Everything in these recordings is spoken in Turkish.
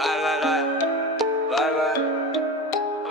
Ver ver ver. Ver ver.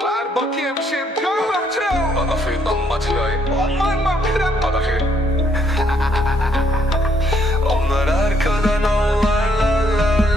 Ver bakayım şimdi. Bana fıydan batıyor. Aman mı krem? Bana fıydan. Onlar arkadan ağlarlar lar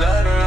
lar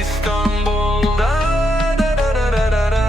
İstanbul'da da da da da da da.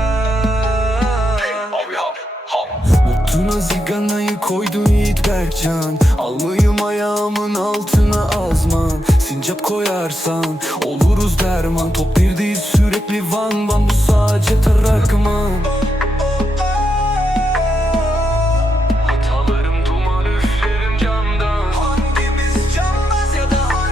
Abi hap hap. Mutuna ziganayı koydu Yiğit Berkcan Almayım ayağımın Sincap koyarsan oluruz derman. Top bir değil sürekli van van. Bu sadece tarakman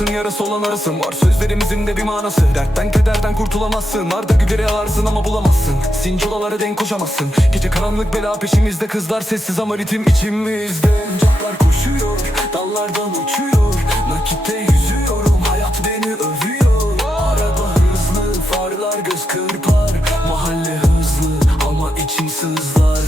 yarasın yarası olan arasın. Var sözlerimizin de bir manası. Dertten kederden kurtulamazsın. Arda güleri ararsın ama bulamazsın. Sincolalara denk koşamazsın. Gece karanlık bela peşimizde. Kızlar sessiz ama ritim içimizde. Uçaklar koşuyor Dallardan uçuyor. Nakitte yüzüyorum Hayat beni övüyor. Araba hızlı Farlar göz kırpar. Mahalle hızlı Ama içim sızlar.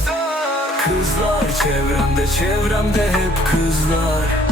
Kızlar çevremde çevremde hep kızlar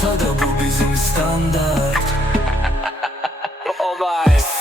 çantada bu bizim standart.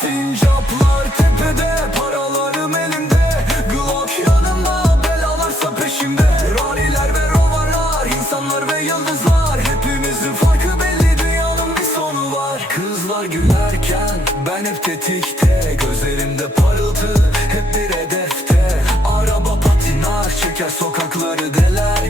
Sincaplar tepede paralarım elimde. Glock yanımda belalarsa peşimde. Rariler ve rovarlar insanlar ve yıldızlar. Hepimizin farkı belli dünyanın bir sonu var. Kızlar gülerken ben hep tetikte. Gözlerimde parıltı hep bir hedefte. Araba patinar çeker sokakları deler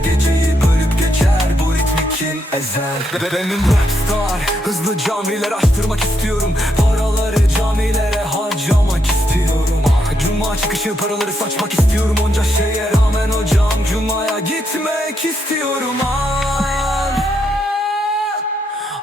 ezer Be- Benim rapstar hızlı camiler açtırmak istiyorum. Paraları camilere harcamak istiyorum. Ah, Cuma çıkışı paraları saçmak istiyorum. Onca şeye rağmen hocam Cuma'ya gitmek istiyorum. Ah.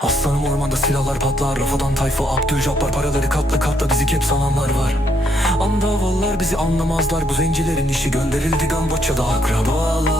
Aslanım ormanda silahlar patlar. Rafadan tayfa Abdülcabbar Paraları katla katla bizi kep sananlar var. Andavallar bizi anlamazlar. Bu zencilerin işi gönderildi Gamboçya'da akrabalar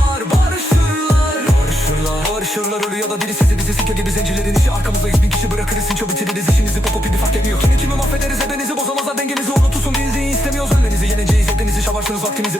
barışırlar, barışırlar. Barışırlar, barışırlar ölü da diri sesi bizi siker gibi zencilerin işi Arkamızdayız bin kişi bırakırız Sinco bitiririz işinizi popo pipi fark etmiyor. Kimi kimi mahvederiz ebenizi bozamazlar. Dengenizi unutursun. Bildiğin istemiyoruz. Önlerinizi yeneceğiz. Hepinizi şavarsınız vaktinizi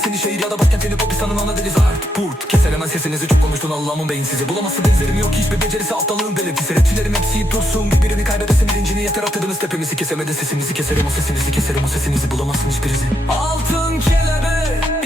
adresini şehir ya da başkentini Popistan'ın ana deli zart Purt keser hemen sesinizi. Çok konuştun Allah'ımın beyinsizi Bulamazsın benzerim yok hiçbir becerisi aptallığın belirtisi Rapçilerim hepsi dursun. Birbirini kaybedesin bilincini yeter. Atladınız tepemizi kesemedin sesimizi keserim o sesinizi keserim o sesinizi. Bulamazsın hiçbirinizi. Altın kelebe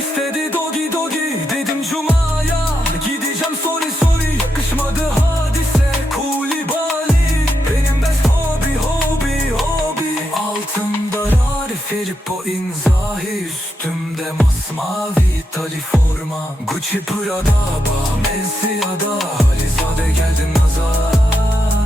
Filippo inzahi üstümde masmavi tali forma Gucci Prada Balenciaga Halizade geldim naza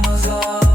naza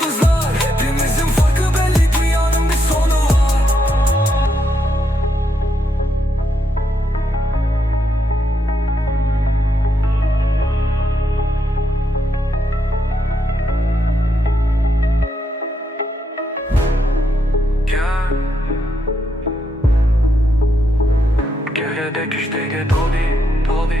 küçtege dobi dobi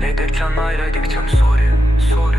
Ne diyeceğim ayrı diyeceğim sorry sorry.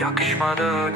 Yakışmadı.